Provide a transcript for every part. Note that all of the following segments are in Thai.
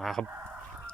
มาครับ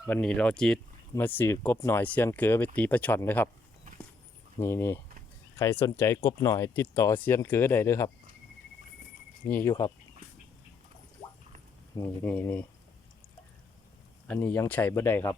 วันนี้เราจีดมาสื่อกบหน่อยเซียนเก๋อไปตีปลาช่อนนะครับ นี่นี่ใครสนใจกบหน่อยติดต่อเซียนเก๋อได้เลยครับ นี่อยู่ครับ นี่นี่นี่อันนี้ยังใช้บ่ได้ครับ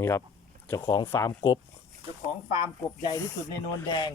นี่ครับเจ้าของฟาร์มกบเจ้าของฟาร์มกบใหญ่ที่สุดในโนนแดง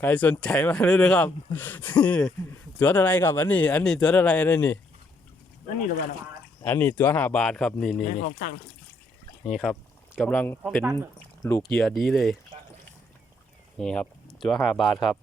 ใครสนใจมาเลยนะครับตัวเท่าไรครับ อันนี้ อันนี้ตัวเท่าไรอันนี้ นั่นนี่ตรงนั้นอันนี้ตัวห้าบาทครับนี่นี่นี่ของตังนี่ครับกำลังเป็นลูกเหยื่อดีเลย นี่ครับตัวห้าบาทครับ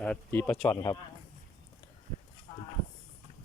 อ่าตีปลาช่อนครับ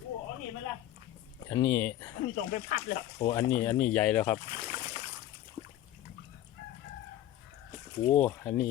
โอ้อันนี้มันละอันนี้อันนี้ต้องไปพัดเลยโอ้อันนี้อันนี้ใหญ่แล้วครับโอ้อันนี้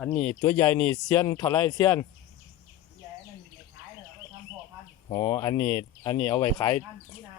อันนี้ตัวใหญ่นี่เซียนเท่าไรเซียน ใหญ่นั่นมีขายเลยเอาไปทำพ อพันธุ์อ๋ออันนี้ อันนี้เอาไว้ขายพันธุ์ที่นา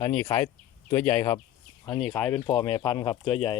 อันนี้ขายตัวใหญ่ครับ อันนี้ขายเป็นพ่อแม่พันธุ์ครับ ตัวใหญ่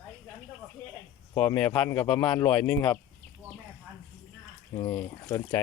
ขายกันต้องประเภทพ่อแม่พันธุ์ก็ประมาณร้อยหนึงครับพ่อแม่พันธุ์ที่นานี่สนใจ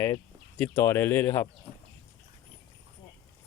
ติดต่อได้เลยนะครับ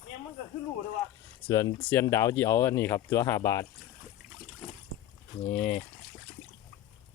เนี่ยมันก็คือรู้เลยว่าส่วนเซียนดาวที่เอาอันนี้ครับ ตัวห้าบาท นี่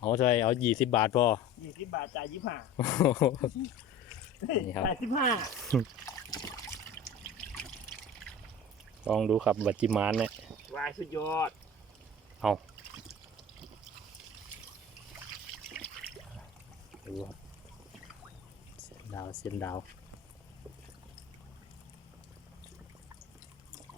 เอาเท่าไหรเอายี่สิบบาทพอ ยี่สิบบาทจ่ายยี่สิบห้านี่ครับจ่ายสิบห้า ลองดูครับบัตจิมานเนี่ยวายสุดยอดดูครับเซียนดาวเซียนดาว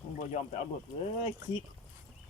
มึงบ่ยอมไปเอาดดเว้ยคิก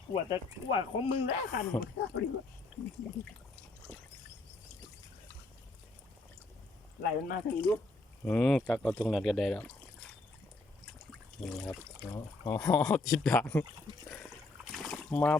กวดแต่กวดของมึงแล้วคันไหลมันมาทางนี้ดูอืมกักเอาตรงนั้นก็ได้แล้ว นี่ครับอ๋อติดดังมา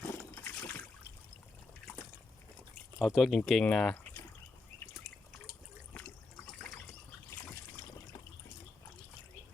เอาตัวเก่งๆนะ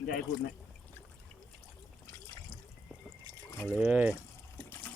ใหญ่พูดไหมเอาเลย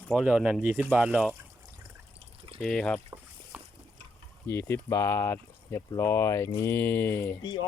พอแล้วนั่นยี่สิบบาทแล้วโอเคครับยี่สิบบาท เรียบร้อยนี่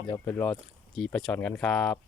เดี๋ยวไปรอจีประชอนกันครับ